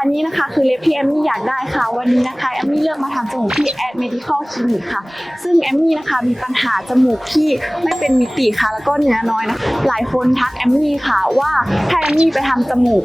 อันนี้นะคะคือเล็บที่แอมมี่อยากได้ค่ะ วันนี้นะคะแอมมี่เลือกมาทำจมูกที่แอดเมดิคอลคลินิกค่ะ ซึ่งแอมมี่นะคะมีปัญหาจมูกที่ไม่เป็นมิติค่ะ แล้วก็เนื้อน้อยนะหลายคนทักแอมมี่ค่ะว่าถ้าแอมมี่ไปทำจมูก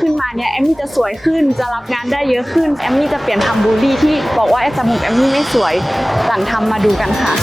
ขึ้นมาเนี่ยแอมมี่จะสวยขึ้นจะรับงานได้เยอะขึ้นแอมมี่จะเปลี่ยนทำบูลลี่ที่บอกว่าไอ้จมูกแอมมี่ไม่สวยหลังทำมาดูกันค่ะ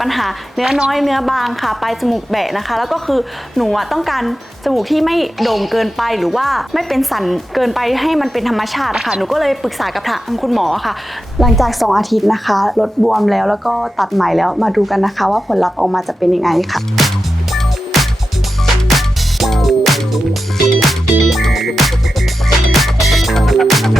ปัญหาเนื้อน้อยเนื้อบางค่ะปลายจมูกแบะนะคะ แล้วก็คือหนูอะต้องการจมูกที่ไม่โด่งเกินไปหรือว่าไม่เป็นสันเกินไปให้มันเป็นธรรมชาติะค่ะหนูก็เลยปรึกษากับทางคุณหมอค่ะ หลังจาก 2 อาทิตย์นะคะลดบวมแล้วแล้วก็ตัดใหม่แล้วมาดูกันนะคะ ว่าผลลัพธ์ออกมาจะเป็นยังไงค่ะ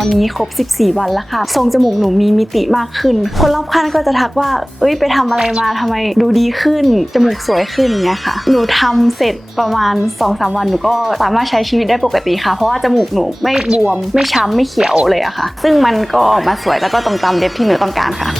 อนนี้ครบ 14 วันแล้วค่ะ ทรงจมูกหนูมีมิติมากขึ้น คนรอบข้างก็จะทักว่า เอ้ยไปทำอะไรมาทำไมดูดีขึ้น จมูกสวยขึ้นเงี้ยค่ะ หนูทำเสร็จประมาณ 2-3 วันหนูก็สามารถใช้ชีวิตได้ปกติค่ะ เพราะว่าจมูกหนูไม่บวมไม่ช้ำไม่เขียวเลยอะค่ะ ซึ่งมันก็ออกมาสวยแล้วก็ตรงตามเด็บที่หนูต้องการค่ะ